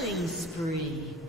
Killing spree.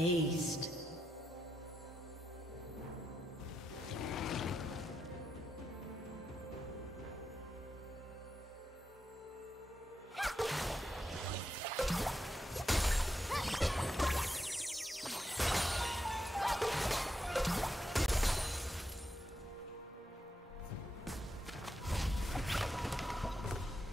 Haste.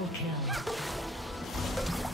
Triple kill.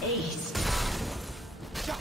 Ace. Shot.